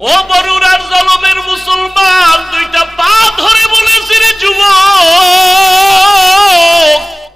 ও বরুরার জলমের মুসলমান, দুইটা পা ধরে বলেছে রে যুব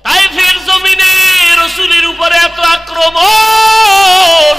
তাইফের জমিনে রসুলের উপরে এত আক্রমণ।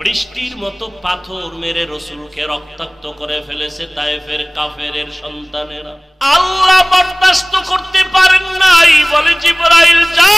বৃষ্টির মতো পাথর মেরে রসুলকে রক্তাক্ত করে ফেলেছে তাইফের কাফের সন্তানেরা। আল্লাহ বরদাস্ত করতে পারেন নাই, বলে জিবরাইল, যাও।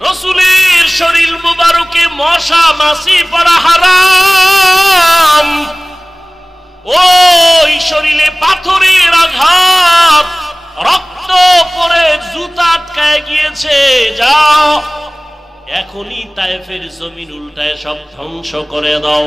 রসুলের শরীর মুবারকে মশা মাসি পড়া হারাম। ওই শরীরে পাথরের আঘাত, রক্ত পরে জুতা আটকায় গিয়েছে। যাও, এখনই তায়েফের জমিন উল্টায় সব ধ্বংস করে দাও।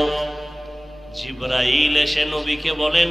জিব্রাইল এসে নবীকে বলেন,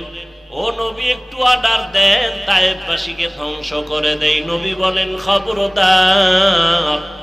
ও নবী, একটু অর্ডার দেন, তায়েফবাসীকে ধ্বংস করে দেই। নবী বলেন, খবরদার।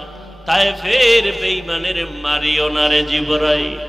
তায়েফের বেঈমানের মারিও না রে জিব্রাইল।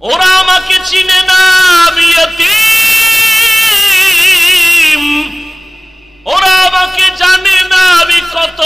ওরা আমাকে চিনে না, আমি। ওরা আমাকে জানে না, আমি কত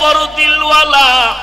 বড় দিলওয়ালা।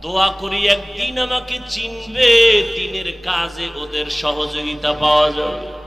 দোয়া করি একদিন আমাকে চিনবে, দিনের কাজে ওদের সহযোগিতা পাওয়া যাবে।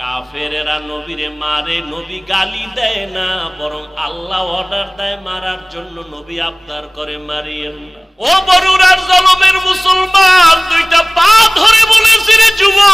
কাফেরেরা নবীরে মারে, নবী গালি দেয় না, বরং আল্লাহ অর্ডার দেয় মারার জন্য নবী আবদার করে ও বরুরার জলমের মুসলমান, দুইটা পা ধরে যুবক।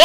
ও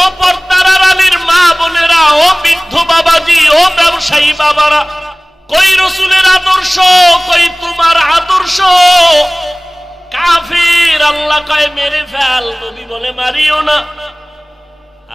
মা বোনেরা, ও বৃদ্ধ বাবাজি, ও ব্যবসায়ী বাবারা, কই রসুলের আদর্শ, কই তোমার আদর্শ? আল্লাহ কয় মেরে ফেল, নবী বলে, মারিও না।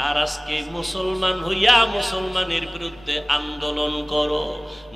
আর আজকে মুসলমান হইয়া মুসলমানের বিরুদ্ধে আন্দোলন করো,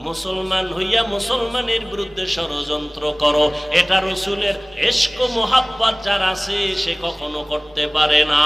মুসলমান হইয়া মুসলমানের বিরুদ্ধে ষড়যন্ত্র করো। এটা রসুলের এস্ক মোহাব্বত যার আছে, সে কখনো করতে পারে না।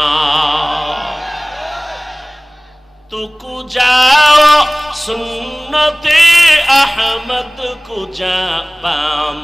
তুকু যাও সুন্নতে আহমদ কুজা বা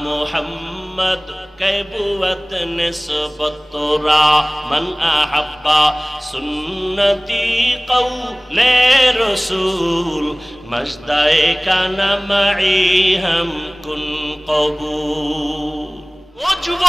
মোহাম্মদ कैबुवत निस्बत तोरा मन अहब्बा सुन्नती कौले रसूल मजदाए का नमई हम कुन कबूल ও যুবক,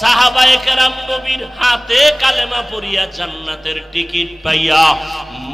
সাহাবায়ে কেরাম নবীর হাতে কালেমা পড়িয়া জান্নাতের টিকিট পাইয়া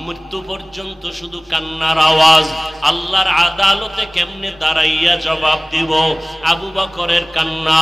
মৃত্যু পর্যন্ত শুধু কান্নার আওয়াজ, আল্লাহর আদালতে কেমনে দাঁড়াইয়া জবাব দিব? আবু বকরের কান্না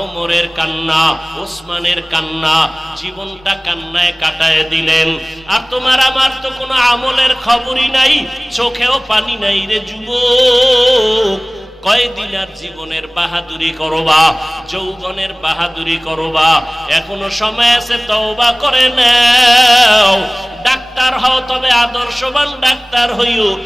অমরের কান্না, ওসমানের কান্না, জীবনটা কান্নায় কাটায় দিলেন। আর তোমার আমার তো কোনো আমলের খবরই নাই, চোখেও পানি নাই রে যুবক। কয়দিন জীবনের বাহাদুরি করবা, যৌবনের বাহাদুরি করবা। এখনও সময় আছে, তওবা করে নাও। ডাক্তার হও, তবে আদর্শবান ডাক্তার হইও।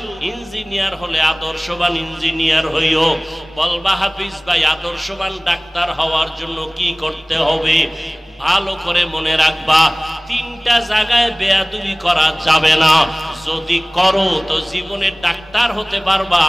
ইঞ্জিনিয়ার হলে আদর্শবান ইঞ্জিনিয়ার হইও। বলবা হাফিজ ভাই, আদর্শবান ডাক্তার হওয়ার জন্য কি করতে হবে? ভালো করে মনে রাখবা, তিনটা জায়গায় বেয়াদুবি করা যাবে না। যদি করো তো জীবনে ডাক্তার হতে পারবা,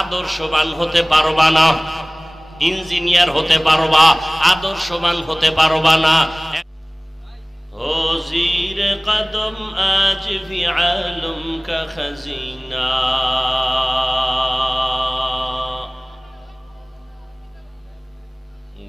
আদর্শবান হতে পারবা না। ইঞ্জিনিয়ার হতে পারবা, আদর্শবান হতে পারবা না।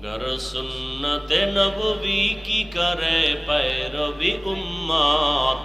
گر سنت نبوی کی کرے پیروی امت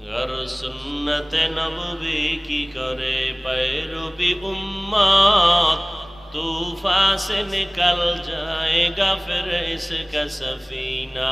گر سنت نبوی کی کرے پیروی امت طوفان سے نکل جائے گا پھر اس کا سفینہ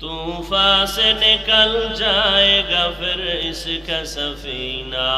طوفا سے نکل جائے گا پھر اس کا سفینہ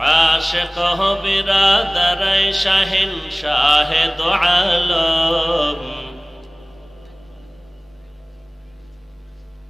عاشق ہو برادر شاہن شاہ دو عالم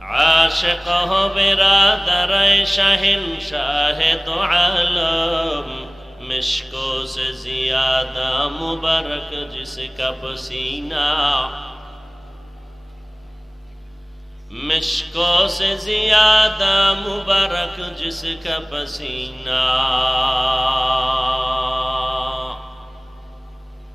عاشق ہو برادر شاہن شاہ دو عالم مشکو سے زیادہ مبارک جس کا پسینہ مشکو سے زیادہ مبارک جس کا پسینہ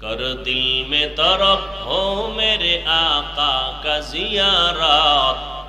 کر دل میں طرف ہو میرے آقا کا زیارات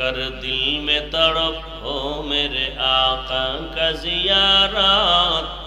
کر دل میں تڑپ ہو میرے آقا کا زیارات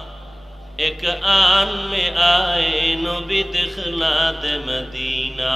ایک آن میں آئے نبی دخلا دے مدینہ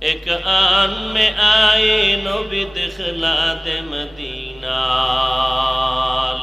ایک آن میں آئے نبی دخلا دے مدینہ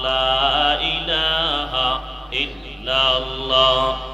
لا الہ الا اللہ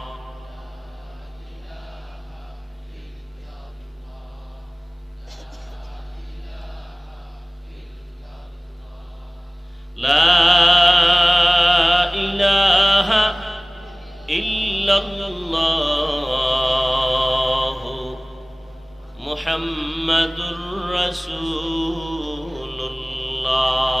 رسول الله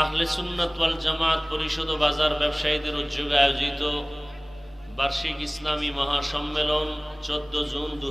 আহলে সুন্নাত ওয়াল জামাত পরিষদ ও বাজার ব্যবসায়ীদের উদ্যোগে আয়োজিত বার্ষিক ইসলামী মহাসম্মেলন চোদ্দ জুন দু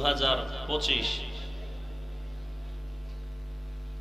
পঁচিশ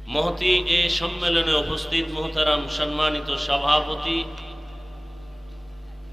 মহতি এ সম্মেলনে উপস্থিত মোহতারাম সম্মানিত সভাপতি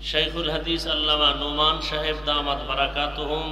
শেখুল হাদিস আল্লামা নোমান সাহেব দামাত বারাকাতহম,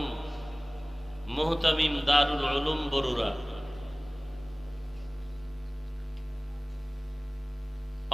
মোহতামিম দারুল উলুম বরুরা।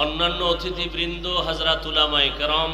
অন্যান্য অতিথিবৃন্দ হাজরাতুলামাই করম,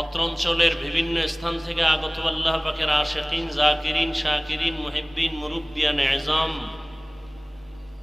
অত্র অঞ্চলের বিভিন্ন স্থান থেকে আগত আল্লাহ পাকের আশেকিন, জাকিরিন, শাকিরিন, মুহিব্বিন, মুরুব্বিয়ান, এজাম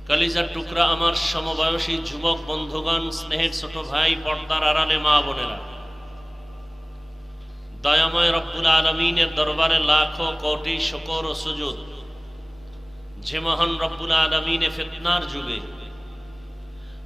কালিজার টুকরা আমার সমবয়সী যুবক বন্ধুগণ, স্নেহের ছোট ভাই, পর্দার আড়ালে মা বোনেরা। দয়াময় রব্বুল আলমিনের দরবারে লাখো, কোটি শকর ও সুজুদ। যে মহান রব্বুল আলমিনে ফেতনার যুগে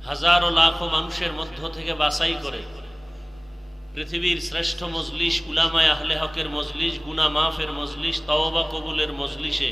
হাজারো লাখো মানুষের মধ্য থেকে বাছাই করে পৃথিবীর শ্রেষ্ঠ মজলিস, উলামায় আহলে হকের মজলিস গুনা মাফের মজলিস, তওবা কবুলের মজলিসে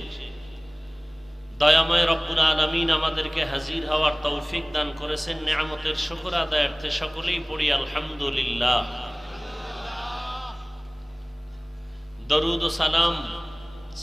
দয়াময় রব্বুল আলমিন আমাদেরকে হাজির হওয়ার তৌফিক দান করেছেন, নিয়ামতের শুকর আদায়ার্থে সকলেই পড়ি, আলহামদুলিল্লাহ। দরুদ সালাম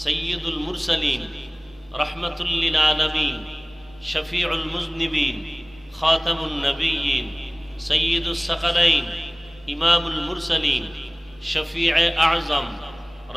সৈয়দুল মুরসালিন, রহমতুল্লিল আলমিন, শফিউল মুজনিবিন, খাতামুন নবীন সৈয়দুল সকলাইন ইমামুল মুরসালিন শফিع আজম,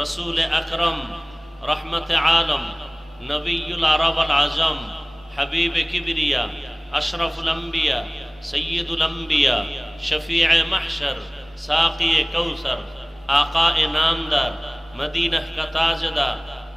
রসুল আকরম, রহমত আলম নবীল আরব আল আজম, হাবিবে কিবরিয়া, আশরাফুল আম্বিয়া, সৈয়দুল আম্বিয়া, শফিয়া মাহশর, সাকিয়ে কৌসর আকা এ নামদার, মদিনহ কা তাজদা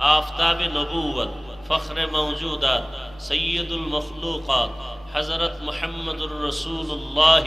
آفتاب نبوت فخر সৈয়দুল سید المخلوقات حضرت محمد رسول اللہ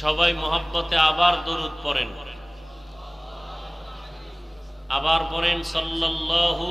সবাই মোহাব্বতে আবার দরুদ পড়েন। আবার পড়েন, সাল্লাল্লাহু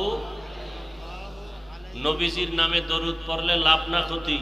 নবীজির নামে দরুদ পড়লে লাভ না ক্ষতি।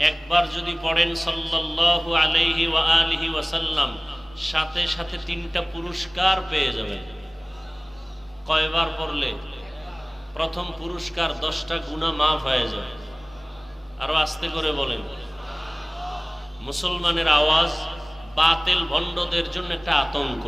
একবার যদি পড়েন, সাল্লাল্লাহু আলাইহি ওয়া আলিহি ওয়াসাল্লাম, সাথে সাথে তিনটা পুরস্কার পেয়ে যাবেন। কয়বার পড়লে? প্রথম পুরস্কার দশটা গুণা মাফ হয়ে যায়। আরও আস্তে করে বলেন। মুসলমানের আওয়াজ বাতিল ভণ্ডদের জন্য একটা আতঙ্ক।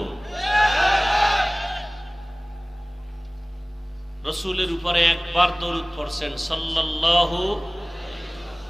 রসুলের উপরে একবার দরুদ পড়ছেন, সাল্লাল্লাহু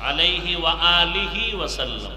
আলাইহি ওয়া আলিহি ওয়াসাল্লাম।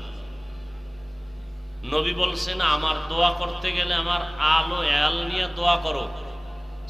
নবী বলছেন, আমার দোয়া করতে গেলে আমার আলো এল নিয়ে দোয়া করো।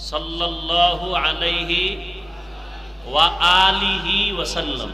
সাল্লাল্লাহু আলাইহি ওয়া আলিহি ওয়াসাল্লাম।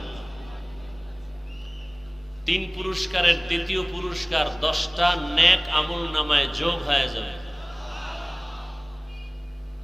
তিন পুরস্কারের দ্বিতীয় পুরস্কার দশটা নেক আমল নামায় যোগ হয়ে যাবে।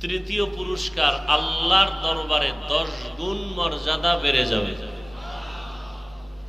তৃতীয় পুরস্কার আল্লাহর দরবারে দশ গুণ মর্যাদা বেড়ে যাবে।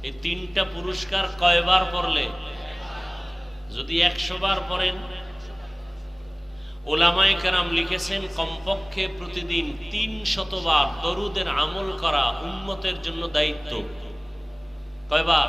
এই তিনটা পুরস্কার কয়বার পড়লে? যদি একশো বার পড়েন। ওলামায় কেরাম লিখেছেন, কমপক্ষে প্রতিদিন তিন শতবার দরুদের আমল করা উন্মতের জন্য দায়িত্ব। কয়বার?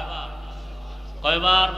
কয়বার?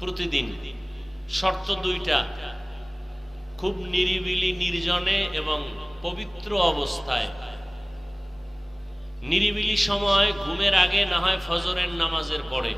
প্রতিদিন। শর্ত দুইটা। খুব নিরিবিলি, নির্জনে এবং পবিত্র অবস্থায়। নিরিবিলি সময় ঘুমের আগে, না হয় ফজরের নামাজের পরে।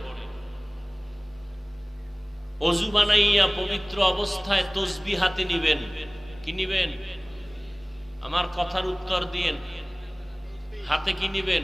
অজু বানাইয়া পবিত্র অবস্থায় তসবি হাতে নিবেন। কি নিবেন? আমার কথার উত্তর দিয়েন। হাতে কি নিবেন?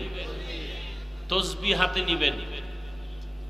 তসবি হাতে নিবেন।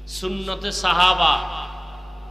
সুন্নতে সাহাবা।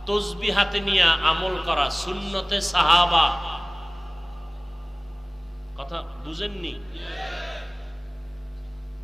তসবি হাতে নিয়ে আমল করা সুন্নতে সাহাবা। কথা বুঝেননি?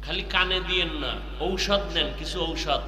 খালি কানে দিয়েন না, ঔষধ নেন, কিছু ঔষধ।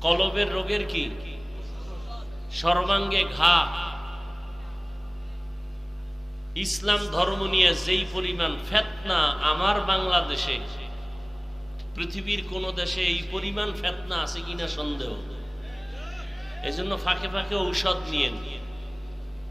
কলবের রোগের কি? সর্বাঙ্গে ঘা। ইসলাম ধর্ম নিয়ে যেই পরিমাণ ফেতনা আমার বাংলাদেশে, পৃথিবীর কোন দেশে এই পরিমাণ ফেতনা আছে কিনা সন্দেহ? এজন্য ফাঁকে ফাঁকে ঔষধ নিয়ে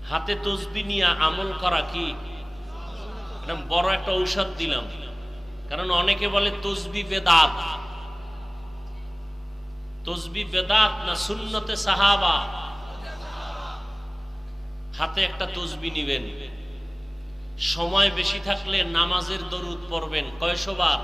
হাতে তসবি নিয়ে আমল করা কি? বড় একটা ঔষধ দিলাম। কারণ অনেকে বলে তসবি বেদাত। তসবি বেদাত না সুন্নতে সাহাবা? হাতে একটা তসবি নিবেন। সময় বেশি থাকলে নামাজের দরুদ পড়বেন। কয়শো বার?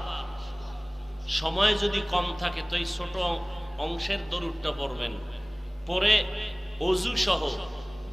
সময় যদি কম থাকে, তো এই ছোট অংশের দরুদটা পড়বেন। পরে অজু সহ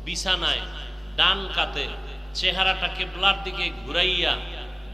বিছানায় ডান কাতে চেহারাটা কেবলার দিকে ঘুরাইয়া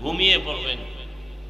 ঘুমিয়ে পড়বেন।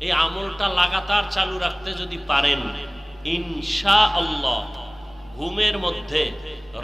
এই আমলটা লাগাতার চালু রাখতে যদি পারেন ইনশা আল্লাহ ঘুমের মধ্যে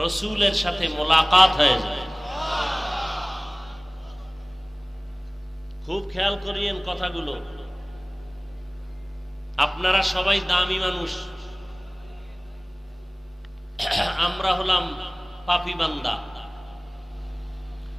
রসুলের সাথে মোলাকাত হয়ে যায় খুব খেয়াল করিয়েন কথাগুলো। আপনারা সবাই দামি মানুষ। আমরা হলাম পাপি বান্দা।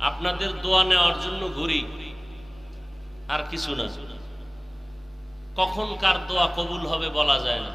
আপনাদের দোয়া নেওয়ার জন্য ঘুরি, আর কিছু না। কখন কার দোয়া কবুল হবে বলা যায় না।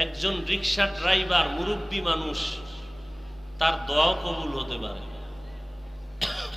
একজন রিক্সা ড্রাইভার, মুরব্বী মানুষ, তার দোয়াও কবুল হতে পারে।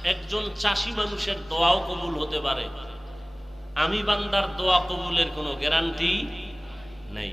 একজন চাষি মানুষের দোয়াও কবুল হতে পারে। আমি বান্দার দোয়া কবুলের কোনো গ্যারান্টি নেই।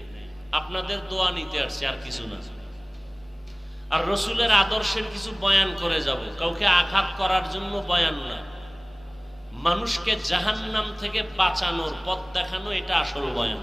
আপনাদের দোয়া নিতে আসছে, আর কিছু না। আর রসুলের আদর্শের কিছু বয়ান করে যাব। কাউকে আঘাত করার জন্য বয়ান না। মানুষকে জাহান্নাম থেকে বাঁচানোর পথ দেখানো এটা আসল বয়ান।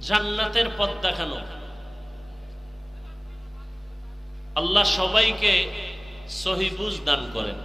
জান্নাতের পথ দেখানো। আল্লাহ সবাইকে সহিবুজ দান করেন।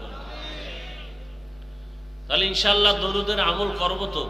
তাহলে ইনশাল্লাহ দরুদের আমল করব তো?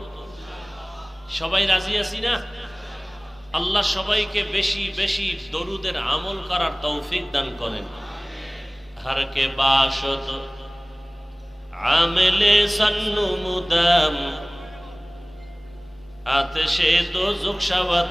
সবাই রাজি আছি না? আল্লাহ সবাইকে বেশি বেশি দরুদের আমল করার তৌফিক দান করেন। হারকে বাসত, আমেলে সন্নু মুদাম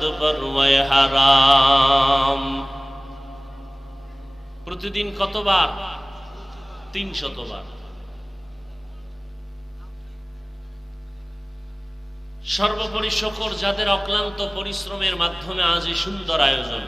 তো হারাম। প্রতিদিন কতবার? তিন শতবার সর্বোপরি শকর যাদের অক্লান্ত পরিশ্রমের মাধ্যমে আজ এই সুন্দর আয়োজন।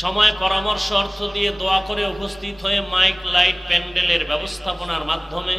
সময় পরামর্শ অর্থ দিয়ে দোয়া করে উপস্থিত হয়ে মাইক, লাইট, প্যান্ডেলের ব্যবস্থাপনার মাধ্যমে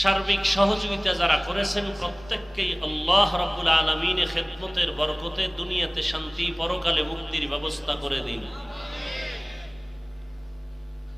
সার্বিক সহযোগিতা যারা করেছেন, প্রত্যেককেই আল্লাহ রাব্বুল আলমিনে খেদমতের বরকতে দুনিয়াতে শান্তি, পরকালে মুক্তির ব্যবস্থা করে দিন।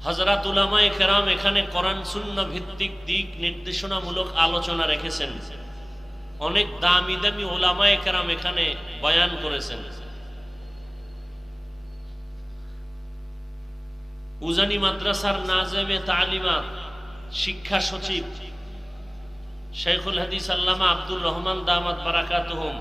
হজরত উলামায়ে কেরাম এখানে কোরআন সুন্না ভিত্তিক দিক নির্দেশনামূলক আলোচনা রেখেছেন। অনেক দামি দামি ওলামায়ে কেরাম এখানে বয়ান করেছেন। উজানি মাদ্রাসার নাজেমে তালিমাত শিক্ষা সচিব শেখুল হাদিস আল্লামা আব্দুর রহমান দামাত বারাকাতুহুম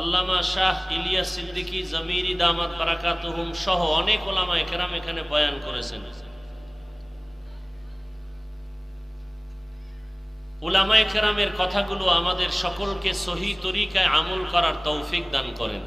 আল্লামা শাহ ইলিয়াস সিদ্দিকী, জমিরি দামাত বারাকাতুহুম সহ অনেক ওলামা একরাম এখানে বয়ান করেছেন। উলামায়ে কেরামের কথাগুলো আমাদের সকলকে সহি তরিকায় আমল করার তৌফিক দান করেন।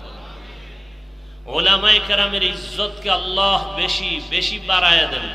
ওলামায়ে কেরামের ইজ্জতকে আল্লাহ বেশি বেশি বাড়ায় দেন।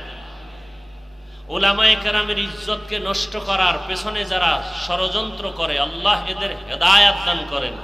ওলামায়ে কেরামের ইজ্জতকে নষ্ট করার পেছনে যারা ষড়যন্ত্র করে, আল্লাহ এদের হেদায়াত দান করেন।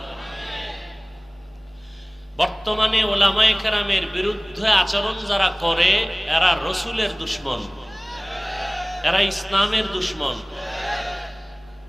বর্তমানে ওলামায়ে কেরামের বিরুদ্ধে আচরণ যারা করে, এরা রসুলের দুশ্মন। এরা ইসলামের দুশ্মন।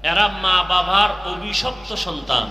এরা মা বাবার অভিশপ্ত সন্তান।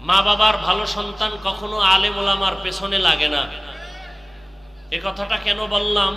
মা বাবার ভালো সন্তান কখনো আলেম ওলামার পেছনে লাগে না। এ কথাটা কেন বললাম?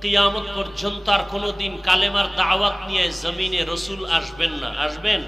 কিয়ামত পর্যন্ত আর কোনোদিন কালেমার দাওয়াত নিয়ে জমিনে রসুল আসবেন না। আসবেন?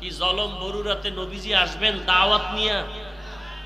কি জলম বরুরাতে নবীজি আসবেন দাওয়াত নিয়ে?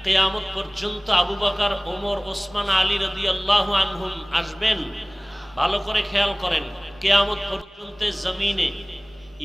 কেয়ামত পর্যন্ত আবু বকর, ওমর, ওসমান, আলী রদি আল্লাহ আনহুম আসবেন। ভালো করে খেয়াল করেন, কেয়ামত পর্যন্ত জমিনে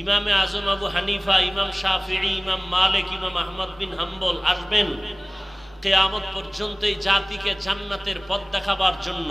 ইমামে আজম আবু হানিফা, ইমাম শাফি ইমাম মালিক, ইমাম আহমদ বিন হাম্বল আসবেন কেয়ামত পর্যন্ত এই জাতিকে জান্নাতের পথ দেখাবার জন্য।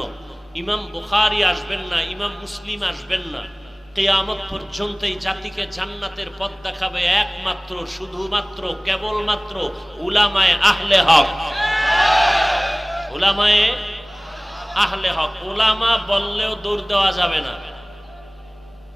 ইমাম বুখারি আসবেন না, ইমাম মুসলিম আসবেন না। কেয়ামত পর্যন্ত এই জাতিকে জান্নাতের পথ দেখাবে একমাত্র, শুধুমাত্র, কেবলমাত্র উলামায়ে আহলে হক। উলামায়ে আহলে হক। ওলামা বললেও দৌড় দেওয়া যাবে না।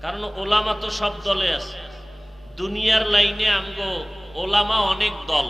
কারণ ওলামা তো সব দলে আছে। দুনিয়ার লাইনে আমগো ওলামা অনেক দল।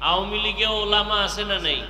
আওয়ামী লীগে ওলামা আছে না নেই?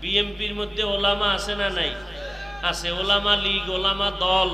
বিএমপির মধ্যে ওলামা আছে না নাই? আছে ওলামা লীগ ওলামা দল।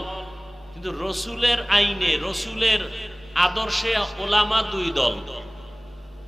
কিন্তু রসুলের আইনে, রসুলের আদর্শে ওলামা দুই দল।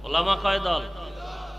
ওলামা কয় দল?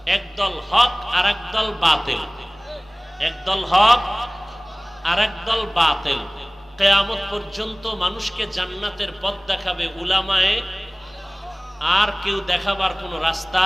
এক দল হক আর এক দল বাতিল। এক দল হক আর এক দল বাতিল। কেয়ামত পর্যন্ত মানুষকে জান্নাতের পথ দেখাবে উলামায়ে। আর কেউ দেখাবার কোনো রাস্তা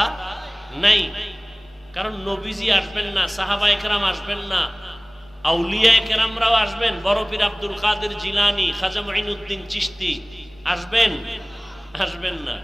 নাই। কারণ নবীজি আসবেন না সাহাবা একরাম আসবেন না। আউলিয়া কেরামরাও আসবেন বরফির আব্দুল কাদের জিলানি, খাজা মাইনুদ্দিন চিস্তি আসবেন? আসবেন না।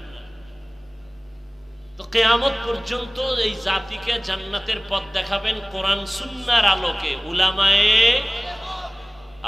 তো কেয়ামত পর্যন্ত এই জাতিকে জান্নাতের পথ দেখাবেন কোরআন সুন্নার আলোকে। উলামায়ে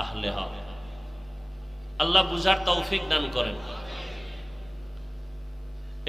আহলে হবে আল্লাহ বুঝার তৌফিক দান করেন।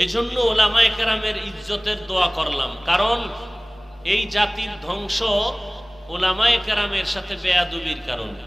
এই জন্য ওলামায়ে কেরামের ইজ্জতের দোয়া করলাম। কারণ এই জাতির ধ্বংস ওলামায়ে কেরামের সাথে বেয়াদুবির কারণে।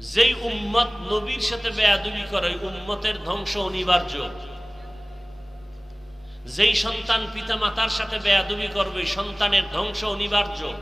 যেই উম্মত নবীর সাথে বেয়াদুবি করে উম্মতের ধ্বংস অনিবার্য। যেই সন্তান পিতা মাতার সাথে বেয়াদুবি করবে সন্তানের ধ্বংস অনিবার্য।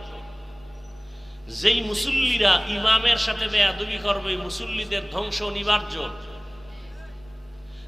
যেই মুসল্লিরা ইমামের সাথে বেয়াদুবি করবে মুসল্লিদের ধ্বংস অনিবার্য।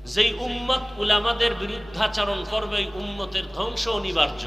যেই উম্মত উলামাদের বিরুদ্ধাচরণ করবে উম্মতের ধ্বংস অনিবার্য।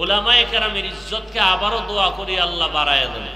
ওলামায়ে কেরামের ইজ্জতকে আবারও দোয়া করে আল্লাহ বাড়ায় দেন।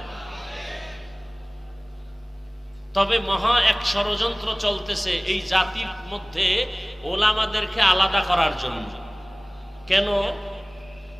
তবে মহা এক ষড়যন্ত্র চলতেছে এই জাতির মধ্যে ওলামাদেরকে আলাদা করার জন্য। কেন?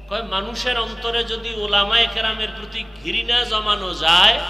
কয়, মানুষের অন্তরে যদি ওলামায়ে কেরামের প্রতি ঘৃণা জমানো যায়,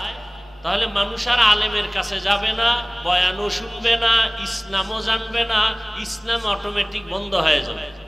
তাহলে মানুষ আর আলেমের কাছে যাবে না, বয়ানও শুনবে না, ইসলামও জানবে না, ইসলাম অটোমেটিক বন্ধ হয়ে যাবে।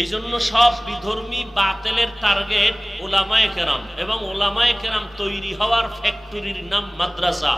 এই জন্য সব বিধর্মী বাতেলের টার্গেট ওলামায়ে কেরাম, এবং ওলামায়ে কেরাম তৈরি হওয়ার ফ্যাক্টরির নাম মাদ্রাসা।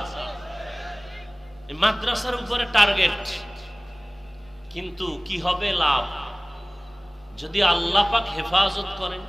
মাদ্রাসার উপরে টার্গেট। কিন্তু কি হবে লাভ? যদি আল্লাহ পাক হেফাজত করেন,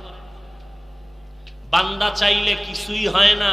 বান্দা চাইলে কিছুই হয় না,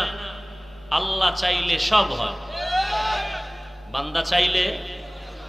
আল্লাহ চাইলে সব হয়। বান্দা চাইলে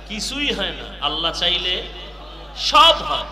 কিছুই হয় না, আল্লাহ চাইলে সব হয়।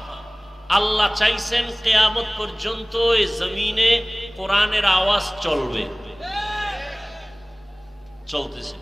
আল্লাহ চাইছেন কেয়ামত পর্যন্ত এই জমিনে কোরআনের আওয়াজ চলবে। চলতেছে।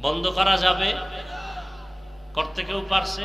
বন্ধ করা যাবে? করতে কেউ পারছে?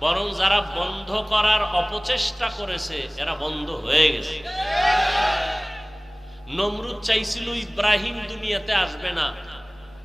বরং যারা বন্ধ করার অপচেষ্টা করেছে, এরা বন্ধ হয়ে গেছে। নমরুদ চাইছিল ইব্রাহিম দুনিয়াতে আসবে না।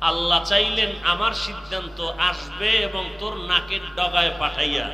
আল্লাহ চাইলেন, আমার সিদ্ধান্ত আসবে এবং তোর নাকের ডগায় পাঠাইয়া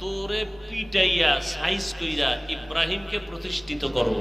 তোরে পিটাইয়া, সাইজ কইরা ইব্রাহিমকে প্রতিষ্ঠিত করব।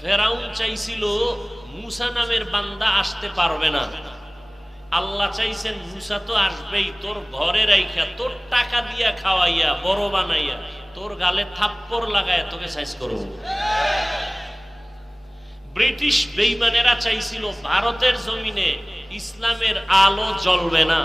ফেরাউন চাইছিল মুসা নামের বান্দা আসতে পারবে না। আল্লাহ চাইছেন, মুসা তো আসবেই, তোর ঘরে রাইখা, তোর টাকা দিয়া খাওয়াইয়া, বড় বানাইয়া, তোর গালে থাপ্পড় লাগায় তোকে সাইজ করব। ব্রিটিশ বেইমানেরা চাইছিল, ভারতের জমিনে ইসলামের আলো জ্বলবে না।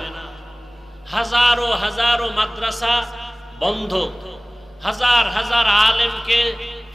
হাজারো হাজারো মাদ্রাসা বন্ধ। হাজার হাজার আলেমকে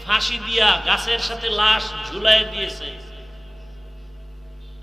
ফাঁসি দিয়া গাছের সাথে লাশ ঝুলাই দিয়েছে।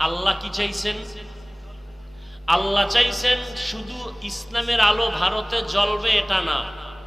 আল্লাহ কি চাইছেন? আল্লাহ চাইছেন শুধু ইসলামের আলো ভারতে জ্বলবে এটা না,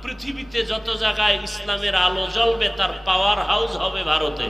পৃথিবীতে যত জায়গায় ইসলামের আলো জ্বলবে তার পাওয়ার হাউস হবে ভারতে।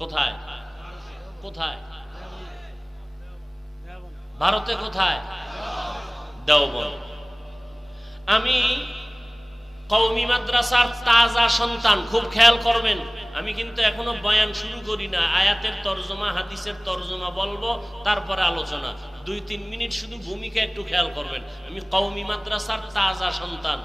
কোথায়? কোথায়? ভারতে কোথায়? দেওবন আমি কৌমি মাদ্রাসার তাজা সন্তান, খুব খেয়াল করবেন, আমি কিন্তু এখনও বয়ান শুরু করি না, আয়াতের তর্জমা, হাদিসের তর্জমা বলব, তারপরে আলোচনা। দুই তিন মিনিট শুধু ভূমিকা একটু খেয়াল করবেন। আমি কৌমি মাদ্রাসার তাজা সন্তান।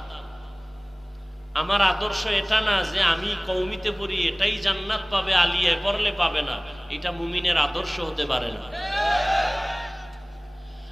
আমার আদর্শ এটা না যে আমি কৌমিতে পড়ি, এটাই জান্নাত পাবে, আলিয়ায় পড়লে পাবে না। এটা মুমিনের আদর্শ হতে পারে না।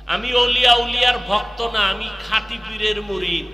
আমি অলিয়া উলিয়ার ভক্ত না, আমি খাঁটি পীরের মুরিদ।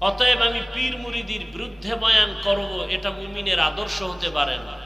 অতএব আমি পীর মুরিদির বিরুদ্ধে বয়ান করব, এটা মুমিনের আদর্শ হতে পারে না।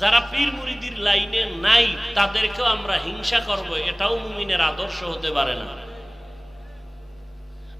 যারা পীর মুরিদির লাইনে নাই, তাদেরকেও আমরা হিংসা করব, এটাও মুমিনের আদর্শ হতে পারে না।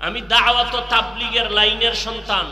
আমি দাওয়াত তাবলিগের লাইনের সন্তান।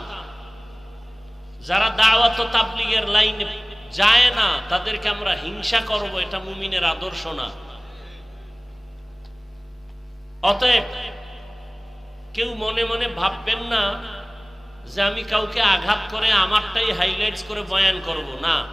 যারা দাওয়াত তাবলিগের লাইনে যায় না, তাদেরকে আমরা হিংসা করব, এটা মুমিনের আদর্শ না। অতএব কেউ মনে মনে ভাববেন না যে আমি কাউকে আঘাত করে আমারটাই হাইলাইটস করে বয়ান করব। না,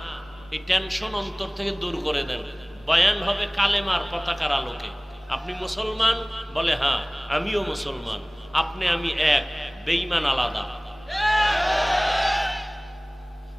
এই টেনশন অন্তর থেকে দূর করে দেন। বয়ান হবে কালেমার পতাকার আলোকে। আপনি মুসলমান? বলে হ্যাঁ আমিও মুসলমান। আপনি, আমি এক বেইমান আলাদা।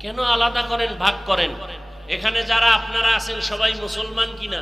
কেন আলাদা করেন, ভাগ করেন? এখানে যারা আপনারা আছেন, সবাই মুসলমান কিনা?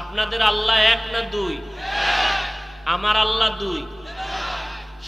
আপনাদের আল্লাহ এক না দুই? আমার আল্লাহ দুই।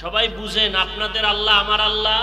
সবাই বুঝেন, আপনাদের আল্লাহ আমার আল্লাহ,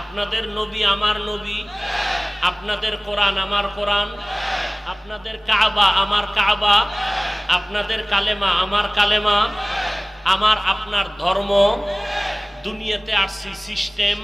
আপনাদের নবী আমার নবী, আপনাদের কোরআন আমার কোরআন, আপনাদের কাবা আমার কাবা, আপনাদের কালেমা আমার কালেমা, আমার আপনার ধর্ম, দুনিয়াতে আসছি, সিস্টেম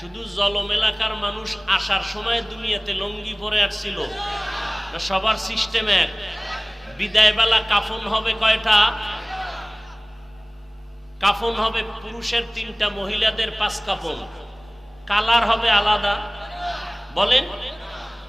শুধু জলম এলাকার মানুষ আসার সময় দুনিয়াতে লঙ্গি পরে আসছিল। সবার সিস্টেম এক। বিদায় বেলা কাফন হবে কয়টা? কাফন হবে পুরুষের তিনটা, মহিলাদের পাঁচ কাফন। কালার হবে আলাদা। বলেন,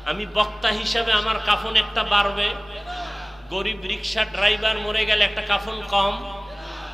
আমি বক্তা হিসাবে আমার কাফন একটা বাড়বে। গরিব রিক্সা ড্রাইভার মরে গেলে একটা কাফন কম।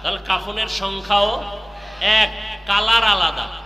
তাহলে কাফনের সংখ্যাও এক, কালার আলাদা।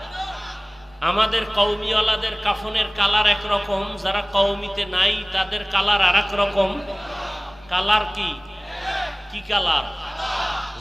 আমাদের কৌমিওয়ালাদের কাফনের কালার একরকম, যারা কৌমিতে নাই তাদের কালার আর রকম। কালার কি? কি কালার?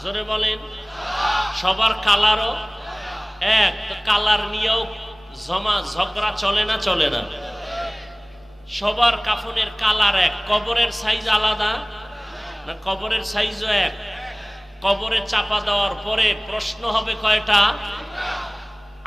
জোরে বলেন। সবার কালারও এক। কালার নিয়েও জমা ঝগড়া চলে না চলে না? সবার কাফনের কালার এক। কবরের সাইজ আলাদা না কবরের সাইজও এক? কবরে চাপা দেওয়ার পরে প্রশ্ন হবে কয়টা?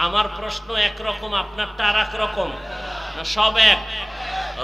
আমার প্রশ্ন একরকম, আপনারটা আর এক রকম না, সব এক।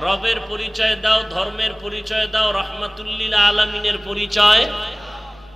রবের পরিচয় দাও, ধর্মের পরিচয় দাও, রহমাতুল্লিল আলমিনের পরিচয়।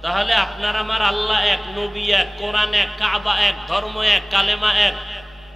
তাহলে আপনার আমার আল্লাহ এক, নবী এক, কোরআন এক, কাবা এক, ধর্ম এক, কালেমা এক,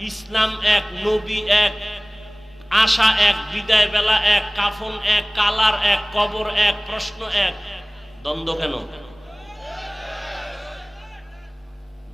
ইসলাম এক, নবী এক, আশা এক বিদায় বেলা এক, কাফন এক, কালার এক, কবর এক, প্রশ্ন এক। দ্বন্দ্ব কেন?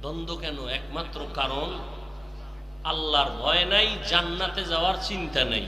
দ্বন্দ্ব কেন? একমাত্র কারণ আল্লাহর ভয় নাই, জান্নাতে যাওয়ার চিন্তা নেই।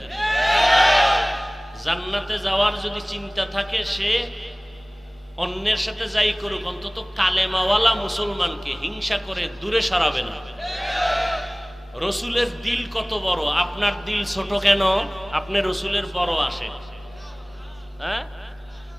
জান্নাতে যাওয়ার যদি চিন্তা থাকে, সে অন্যের সাথে যাই করুক, অন্তত কালেমাওয়ালা মুসলমানকে হিংসা করে দূরে সরাবে না। রসুলের দিল কত বড়, আপনার দিল ছোট কেন? আপনি রসুলের বড় আসে। হ্যাঁ?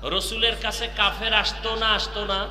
রসুলের কাছে কাফের আসতো না আসতো না।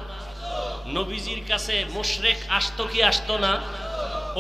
নবীজির কাছে মোশরেক আসতো কি আসতো না?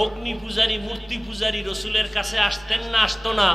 অগ্নি পূজারী, মূর্তি পূজারী রসুলের কাছে আসতেন না, আসতো না।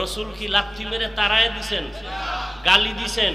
রসুল কি লাথি মেরে তারায় দিছেন? গালি দিছেন?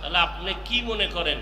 তাহলে আপনি কি মনে করেন?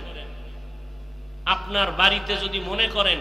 আপনার বাড়িতে যদি মনে করেন,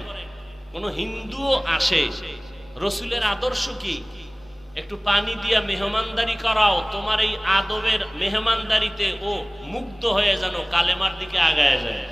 কোন হিন্দুও আসে, রসুলের আদর্শ কি? একটু পানি দিয়া মেহমানদারি করাও, তোমার এই আদবের মেহমানদারিতে ও মুগ্ধ হয়ে যেন কালেমার দিকে আগায় যায়।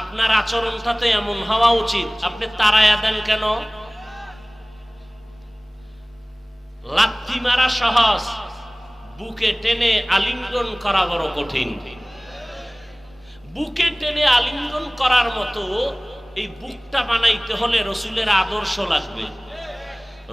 আপনার আচরণটা তো এমন হওয়া উচিত। আপনি তারায়া দেন কেন? লাথি মারা সহজ, বুকে টেনে আলিঙ্গন করা বড় কঠিন। বুকে টেনে আলিঙ্গন করার মতো এই বুকটা বানাইতে হলে রসুলের আদর্শ লাগবে।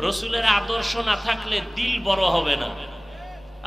রসুলের আদর্শ না থাকলে দিল বড় হবে না।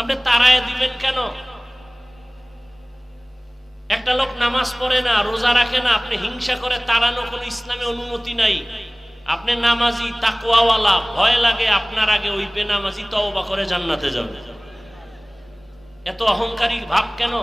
আপনি তারায় দিবেন কেন? একটা লোক নামাজ পড়ে না, রোজা রাখে না, আপনি হিংসা করে তাড়ানো কোনো ইসলামে অনুমতি নাই। আপনি নামাজি তাকুয়াওয়ালা ভয় লাগে, আপনার আগে ওই বেনামাজি তওবা করে জান্নাতে যাবে এত অহংকারী ভাব কেন?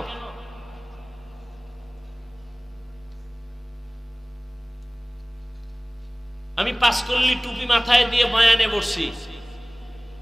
আমি পাঁচকল্লি টুপি মাথায় দিয়ে বয়ানে বসছি।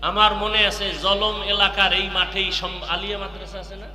আমার মনে আছে, জলম এলাকার এই মাঠেই আলিয়া মাদ্রাসা আছে না?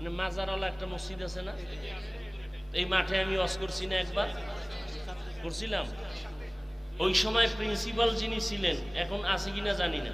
মানে মাজারওয়ালা একটা মসজিদ আছে না? এই মাঠে আমি ওয়াজ করছি না একবার। করছিলাম? ওই সময় প্রিন্সিপাল যিনি ছিলেন, এখন আছে কিনা জানি না।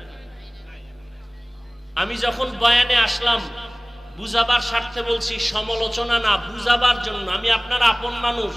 আমি যখন বয়ানে আসলাম, বুঝাবার স্বার্থে বলছি, সমালোচনা না, বুঝাবার জন্য। আমি আপনার আপন মানুষ।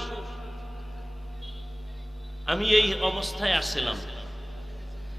আমি এই অবস্থায় আসছিলাম।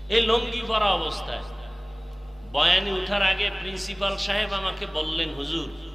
এই লঙ্গি পরা অবস্থায়। বয়ানে উঠার আগে প্রিন্সিপাল সাহেব আমাকে বললেন, হুজুর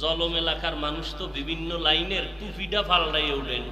জলম এলাকার মানুষ তো বিভিন্ন লাইনের টুপিটা পাল্টাইয়ে উঠেন।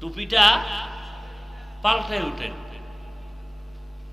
টুপিটা পাল্টাই উঠেন।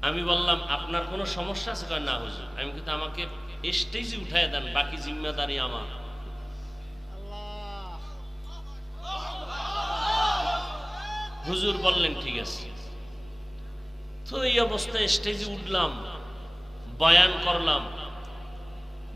আমি বললাম, আপনার কোনো সমস্যা আছে? কয়, না হুজুর। আমি কিন্তু আমাকে স্টেজে উঠায় দেন, বাকি জিম্মাদারি আমার। হুজুর বললেন, ঠিক আছে। তো এই অবস্থায় স্টেজে উঠলাম, বয়ান করলাম।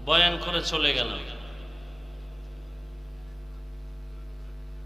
বয়ান করে চলে গেলাম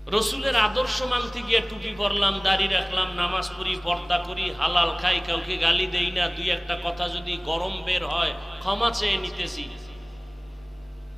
রসুলের আদর্শ মানতে গিয়ে টুপি পরলাম, দাড়ি রাখলাম, নামাজ পড়ি, পর্দা করি, হালাল খাই, কাউকে গালি দেই না, দুই একটা কথা যদি গরম বের হয়, ক্ষমা চেয়ে নিতেছি।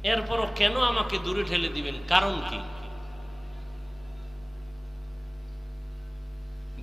এরপরও কেন আমাকে দূরে ঠেলে দিবেন? কারণ কি?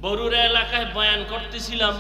বরুরা এলাকায় বয়ান করতেছিলাম।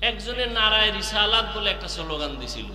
একজনের নারায় রিসালাত বলে একটা স্লোগান দিছিল।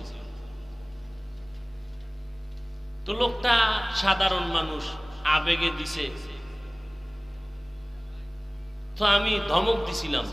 তো লোকটা সাধারণ মানুষ, আবেগে দিছে। তো আমি ধমক দিছিলাম।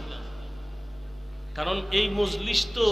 কারণ এই মজলিস তো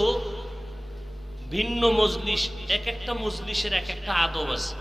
ভিন্ন মজলিস, এক একটা মজলিসের এক একটা আদব আছে।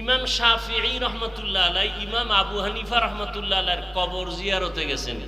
ইমাম শাফিঈ রহমতুল্লাহ আলাই, ইমাম আবু হানিফা রহমতুল্লাহ আলাইর কবর জিয়ারতে গেছেন।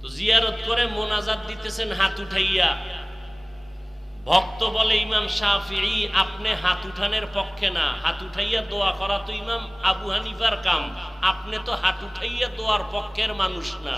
তো জিয়ারত করে মোনাজাত দিতেছেন হাত উঠাইয়া। ভক্ত বলে ইমাম শাফিঈ, আপনি হাত উঠানের পক্ষে না। হাত উঠাইয়া দোয়া করা তো ইমাম আবু হানিফার কাম। আপনি তো হাত উঠাইয়া দোয়ার পক্ষের মানুষ না।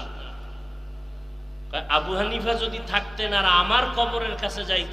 আবু হানিফা যদি থাকতেন আর আমার কবরের কাছে যাইতেন